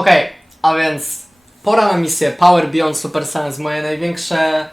Okej, a więc pora na misję Power Beyond Super Science, moje największe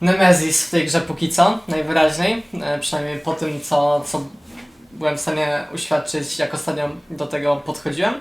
Nemesis w tej grze póki co, najwyraźniej, e, przynajmniej po tym co, co byłem w stanie uświadczyć, jak ostatnio do tego podchodziłem.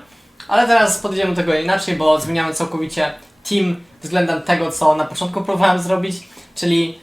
Ale teraz podejdziemy do tego inaczej, bo zmieniamy całkowicie team względem tego, co na początku próbowałem zrobić, czyli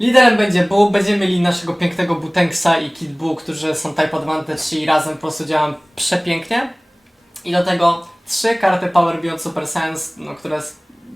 liderem będzie Boo, będziemy mieli naszego pięknego Butenksa i Kid Boo, którzy są type advantage i razem po prostu działają przepięknie. I do tego trzy karty Power Beyond Super Science, no, które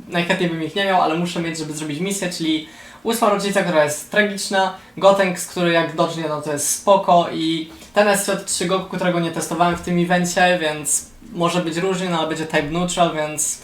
najchętniej bym ich nie miał, ale muszę mieć, żeby zrobić misję, czyli ósma rocznica, która jest tragiczna, Gotenks, który jak dodżnie, no to jest spoko i ten SJ3 Goku, którego nie testowałem w tym evencie, więc może być różnie, no ale będzie type neutral, więc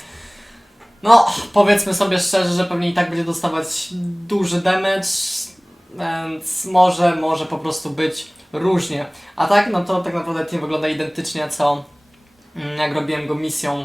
no powiedzmy sobie szczerze, że pewnie i tak będzie dostawać duży damage, więc może, może po prostu być różnie. A tak, no to tak naprawdę team wygląda identycznie co jak robiłem go misją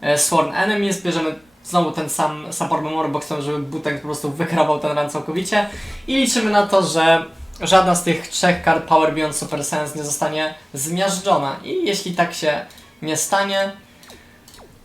e, Sworn Enemies, bierzemy znowu ten sam support memory, bo chcemy, żeby Butek po prostu wykrawał ten run całkowicie i liczymy na to, że żadna z tych trzech kart Power Beyond Super Sense nie zostanie zmiażdżona i jeśli tak się nie stanie,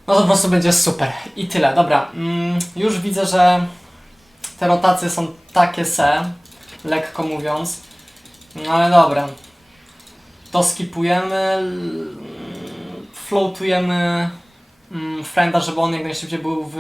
no to po prostu będzie super. I tyle, dobra. Mm, już widzę, że te rotacje są takie se, lekko mówiąc. No ale dobra. To skipujemy. Floatujemy mm, Frienda, żeby on jak najszybciej był w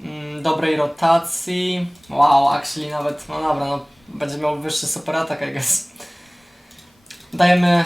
mm, dobrej rotacji. Wow, actually nawet, no dobra, no będzie miał wyższy super atak, I guess. Dajemy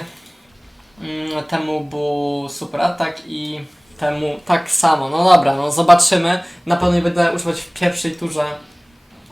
mm, temu bu super atak i temu tak samo. No dobra, no zobaczymy. Na pewno nie będę używać w pierwszej turze.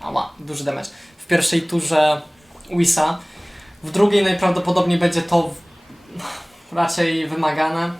Ała, duży damage. W pierwszej turze Wisa. W drugiej najprawdopodobniej będzie to w- raczej wymagane.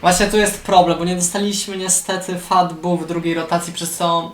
Właśnie tu jest problem, bo nie dostaliśmy niestety Fatbu w drugiej rotacji, przez co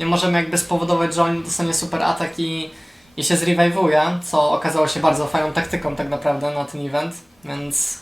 nie możemy jakby spowodować, że on dostanie super atak i, i się zrewajwuje, co okazało się bardzo fajną taktyką tak naprawdę na ten event, więc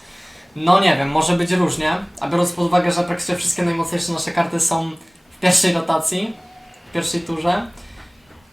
no nie wiem, może być różnie, a biorąc pod uwagę, że praktycznie wszystkie najmocniejsze nasze karty są w pierwszej rotacji, w pierwszej turze,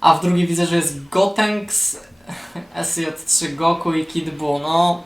a w drugiej widzę, że jest Gotenks, SJ3 Goku i Kid Buu, no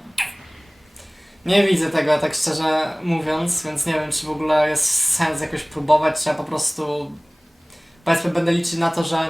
nie widzę tego, tak szczerze mówiąc, więc nie wiem, czy w ogóle jest sens jakoś próbować, ja po prostu powiedzmy będę liczyć na to, że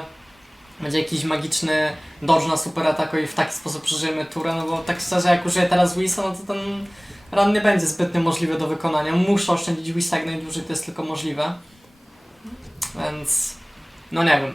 będzie jakiś magiczny dodge na super ataku i w taki sposób przeżyjemy turę, no bo tak szczerze, jak użyję teraz Wisa, no to ten run nie będzie zbytnio możliwy do wykonania. Muszę oszczędzić Wisa jak najdłużej, to jest tylko możliwe. Więc no nie wiem.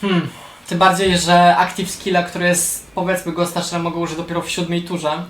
Hmm. Tym bardziej, że active skilla, który jest powiedzmy go starsze mogę użyć dopiero w siódmej turze.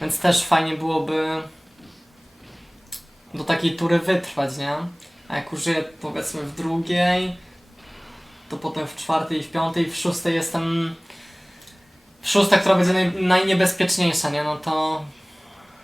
Więc też fajnie byłoby do takiej tury wytrwać, nie? A jak użyję powiedzmy w drugiej, to potem w czwartej w piątej, w szóstej jestem... W szósta, która będzie naj, najniebezpieczniejsza, nie? No to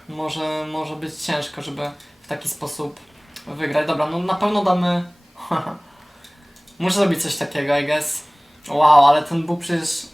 może, może być ciężko, żeby w taki sposób wygrać. Dobra, no na pewno damy... Muszę zrobić coś takiego, I guess. Wow, ale ten był przecież...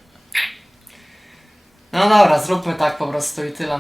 No dobra, zróbmy tak po prostu i tyle.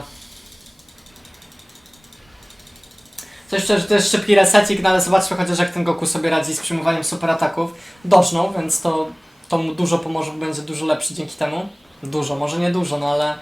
Coś szczerze, to jest szybki resecik, no ale zobaczmy chociaż jak ten Goku sobie radzi z przyjmowaniem super ataków. Docznął, więc to, to mu dużo pomoże, będzie dużo lepszy dzięki temu. Dużo, może nie dużo, no ale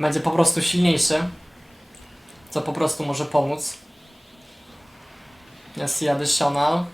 będzie po prostu silniejszy. Co po prostu może pomóc. Jest i additional.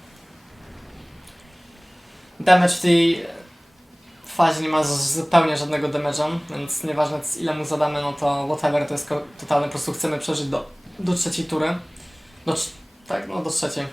Damage w tej fazie nie ma zupełnie żadnego damage'a, więc nieważne ile mu zadamy, no to whatever, to jest totalne, po prostu chcemy przeżyć do, do trzeciej tury. Do, tak, no do trzeciej.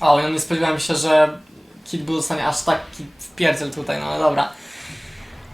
O, ja nie spodziewałem się, że Kid Buu dostanie aż taki wpierdziel tutaj, no ale dobra.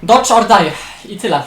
Dodge or die. I tyle.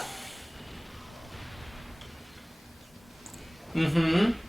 Mhm.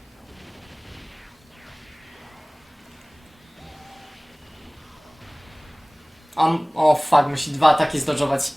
O fuck, musi dwa ataki zdodżować.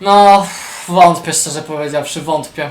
No, wątpię szczerze powiedziawszy, wątpię.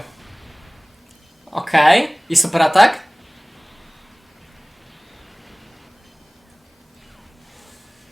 Okej, i super atak?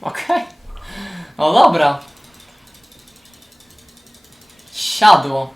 Okej. No dobra. Siadło.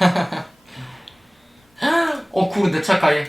o kurde, czekaj.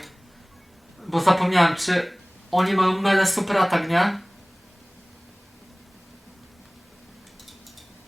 Bo zapomniałem, czy oni mają mele super atak, nie?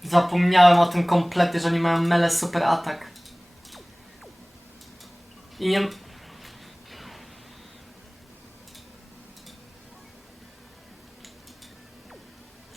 Zapomniałem o tym kompletnie, że oni mają mele super atak. I nie...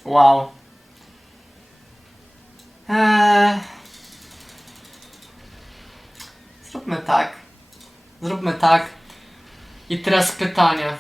Wow. Eee... Zróbmy tak. Zróbmy tak. I teraz pytanie.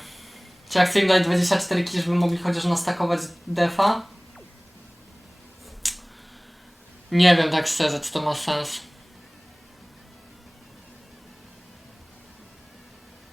Czy jak chcę im dać 24 kili, żeby mogli chociaż nastakować defa? Nie wiem tak szczerze, czy to ma sens.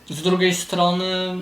Z drugiej strony...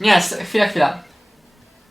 Nie, chwila, chwila.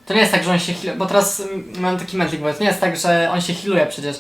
To nie jest tak, że on się healuje, bo teraz mam taki mętlik, bo to nie jest tak, że on się healuje przecież.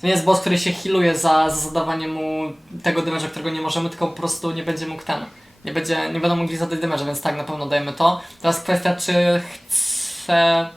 To nie jest boss, który się healuje za, za zadawanie mu tego damage'a, którego nie możemy, tylko po prostu nie będzie mógł ten. Nie, będzie, nie będą mogli zadać damage'a, więc tak, na pewno dajemy to. Teraz kwestia, czy chcę...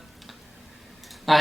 No,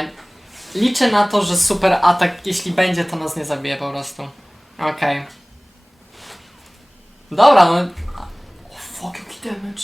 liczę na to, że super atak, jeśli będzie, to nas nie zabije po prostu. Okej. Dobra, no... O fuck, jaki damage.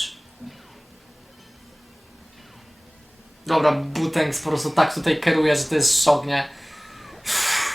Dobra, Butenks po prostu tak tutaj kieruje, że to jest szok, nie?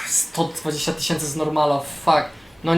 120 tysięcy z normala, fuck. No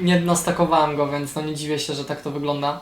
nie nastakowałem go, więc no nie dziwię się, że tak to wygląda.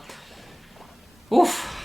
Uff.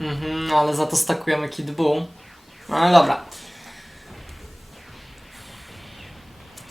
Mhm, ale za to stakujemy Kid Buu. No ale dobra.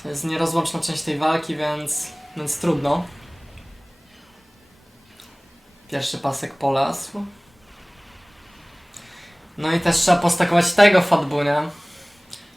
To jest nierozłączna część tej walki, więc, więc trudno. Pierwszy pasek polasł. No i też trzeba postakować tego Fatbunia.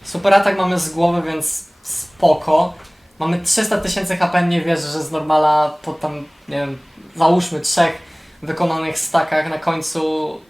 Super atak mamy z głowy, więc spoko. Mamy 300 tysięcy HP, nie wierzę, że z normala po tam, nie wiem, załóżmy trzech wykonanych stakach na końcu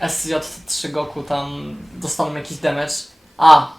SJ3 Goku tam dostaną jakiś damage. A!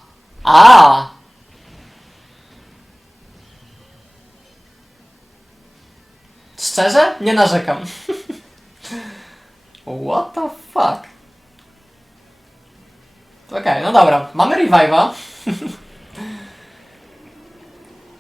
A! Szczerze? Nie narzekam. What the fuck? Okej, no dobra. Mamy revive'a.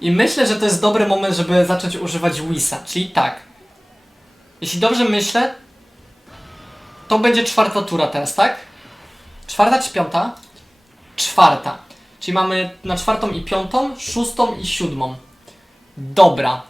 I myślę, że to jest dobry moment, żeby zacząć używać Wisa. Czyli tak. Jeśli dobrze myślę, to będzie czwarta tura teraz, tak? Czwarta czy piąta? Czwarta. Czyli mamy na czwartą i piątą, szóstą i siódmą. Dobra.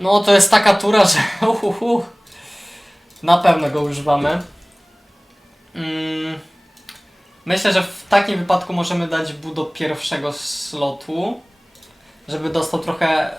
No to jest taka tura, że uhuhu, na pewno go używamy. Mm, myślę, że w takim wypadku możemy dać Bu do pierwszego slotu, żeby dostał trochę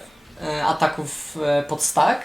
e, ataków e, pod stack.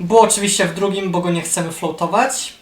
Bu oczywiście w drugim, bo go nie chcemy floatować.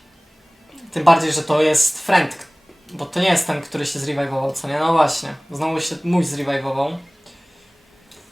Tym bardziej, że to jest friend, bo to nie jest ten, który się zrevivował, co nie? No właśnie, znowu się mój zrevivował.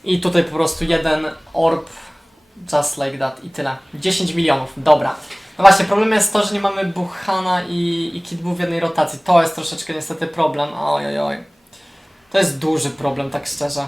I tutaj po prostu jeden orb, just like that i tyle. 10 milionów, dobra. No właśnie, problem jest to, że nie mamy Buchana i, i Kid Buu w jednej rotacji. To jest troszeczkę niestety problem. Oj, oj, oj. To jest duży problem, tak szczerze.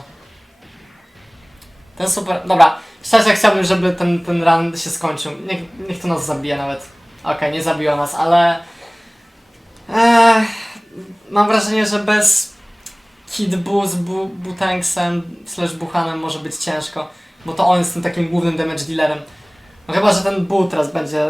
Ten super... Dobra, szczerze chciałbym, żeby ten, ten run się skończył. Niech, niech to nas zabije nawet. Okej, nie zabiła nas, ale... Eee, mam wrażenie, że bez Kid Buu z Bu Butanksem slash Buchanem może być ciężko, bo to on jest tym takim głównym damage dealerem. No chyba, że ten Bu teraz będzie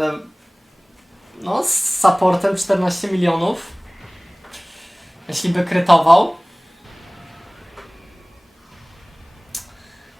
no z supportem 14 milionów. Jeśli by krytował.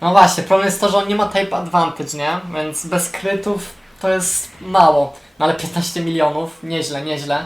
No właśnie, problem jest to, że on nie ma type advantage, nie? Więc bez krytów to jest mało. No ale 15 milionów, nieźle, nieźle.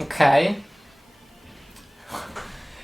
Okej.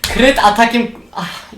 Kryt atakiem. Ach,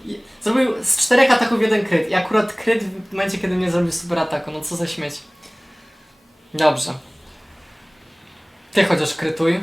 zrobił z czterech ataków jeden kryt. I akurat kryt w momencie, kiedy nie zrobił super ataku. No co za śmieć. Dobrze. Ty chociaż krytuj.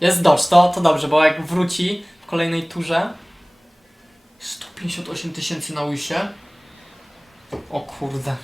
Jest dodge, to, to dobrze, bo jak wróci kolejnej turze. 158 tysięcy na łysie. O kurde.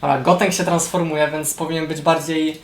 Dobra, Gotenk się transformuje, więc powinien być bardziej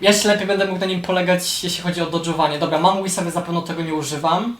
jeszcze lepiej będę mógł na nim polegać, jeśli chodzi o dodżowanie. Dobra, mam Wisa, więc na pewno tego nie używam.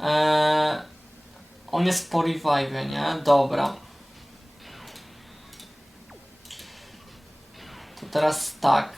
Eee, on jest po revive, nie? Dobra. To teraz tak.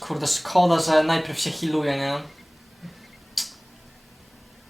Kurde, szkoda, że najpierw się healuje, nie?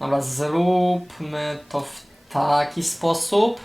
Dobra, zróbmy to w taki sposób.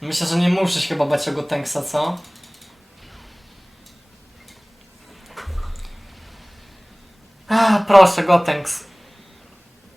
Myślę, że nie muszę się chyba bać o Gotenksa, co? A, proszę, Gotenks.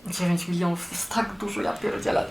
9 milionów to jest tak dużo, ja pierdzielę.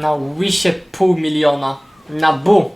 Na Wisie pół miliona. Na bu.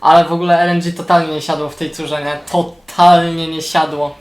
Ale w ogóle LNG totalnie nie siadło w tej turze, nie? Totalnie nie siadło.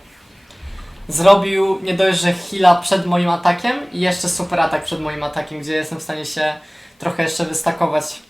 Zrobił nie dość, że heala przed moim atakiem i jeszcze super atak przed moim atakiem, gdzie jestem w stanie się trochę jeszcze wystakować.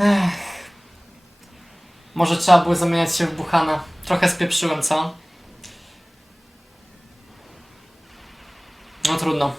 Ech. Może trzeba było zamieniać się w Buchana. Trochę spieprzyłem, co? No trudno.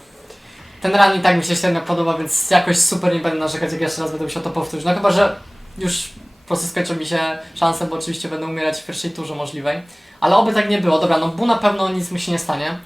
Ten run i tak mi się średnio podoba, więc jakoś super nie będę narzekać, jak jeszcze raz będę musiał to powtórzyć. No chyba, że już po prostu skończą mi się szanse, bo oczywiście będę umierać w pierwszej turze możliwej. Ale oby tak nie było. Dobra, no Bu na pewno nic mu się nie stanie.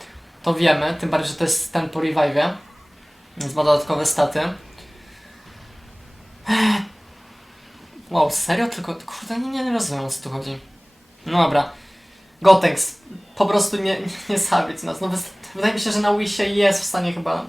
To wiemy, tym bardziej, że to jest ten po revive'ie. Więc ma dodatkowe staty. Wow, serio? Tylko, kurde, nie, nie rozumiem o co tu chodzi. No dobra. Gotex, po prostu nie, nie, nie nas. No, wydaje mi się, że na Wisie jest w stanie chyba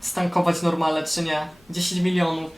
stankować normale, czy nie. 10 milionów.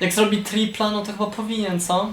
Jak zrobi tripla, no to chyba powinien, co?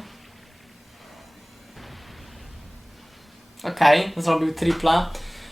Okej, zrobił tripla.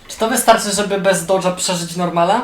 Czy to wystarczy, żeby bez dodge'a przeżyć normale?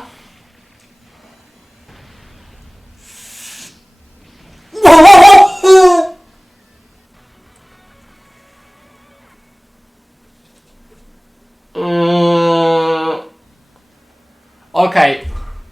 Okej,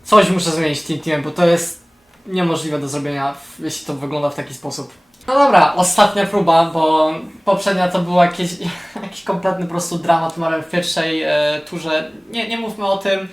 coś muszę zmienić Team, bo to jest niemożliwe do zrobienia, jeśli to wygląda w taki sposób. No dobra, ostatnia próba, bo poprzednia to był jakiś, jakiś kompletny po prostu dramat Marem w pierwszej e, turze. Nie, nie mówmy o tym.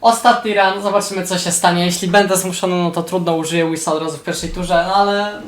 Ostatni run, zobaczymy co się stanie. Jeśli będę zmuszony, no to trudno użyję Wisa od razu w pierwszej turze, no ale...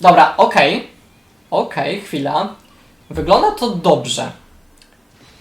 Dobra, okej. Okej, chwila. Wygląda to dobrze.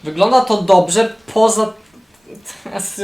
Wygląda to dobrze poza... SJ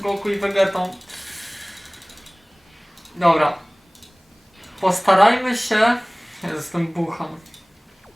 Goku i Vegetą. Dobra. Postarajmy się... Jestem bucham.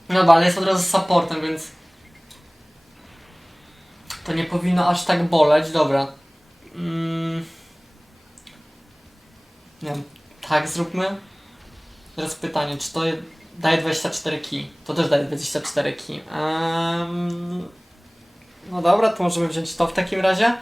No dobra, ale jest od razu z supportem, więc... To nie powinno aż tak boleć, dobra. Mm. Nie wiem, tak zróbmy. Teraz pytanie, czy to je- daje 24 key? To też daje 24 key. Ehm, no dobra, to możemy wziąć to w takim razie.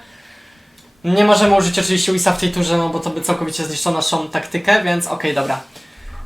Nie możemy użyć oczywiście Wisa w tej turze, no bo to by całkowicie zniszczyło naszą taktykę, więc okej, dobra.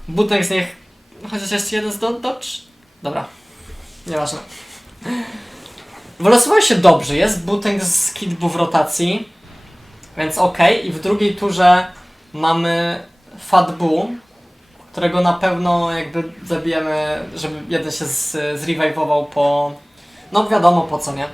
Butek z niech... Chociaż jeszcze jeden z do dodge? Dobra. Nieważne. Wylosował się dobrze, jest Butek z Kidbu w rotacji, więc okej. I w drugiej turze mamy Fatbu, którego na pewno jakby zabijemy, żeby jeden się z- po... No wiadomo po co, nie?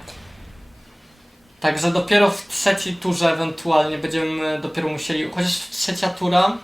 Także dopiero w trzeciej turze ewentualnie będziemy dopiero musieli, chociaż trzecia tura,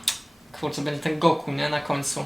kurczę, będzie ten Goku, nie? Na końcu.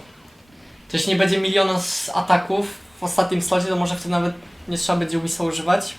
To jeśli nie będzie miliona z ataków w ostatnim slocie, to może wtedy nawet nie trzeba będzie Wisa używać.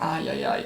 Ajajaj.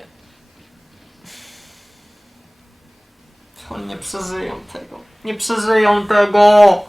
Oni nie przeżyją tego. Nie przeżyją tego!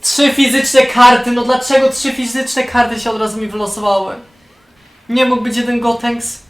Trzy fizyczne karty, no dlaczego trzy fizyczne karty się od razu mi wylosowały? Nie mógł być jeden Gotenks?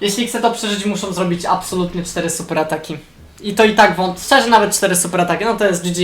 Jeśli chcę to przeżyć, muszą zrobić absolutnie cztery super ataki. I to i tak wąt, szczerze nawet cztery super ataki, no to jest GG.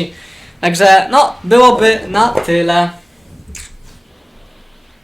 Także, no, byłoby na tyle.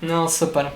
No, super.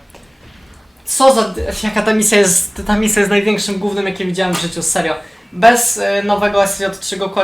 Co za... Jaka ta misja jest... Ta misja jest największym głównym, jakie widziałem w życiu, serio. Bez y, nowego SJ3 Goku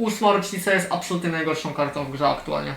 Ósma rocznica jest absolutnie najgorszą kartą w grze aktualnie.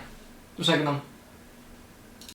Żegnam.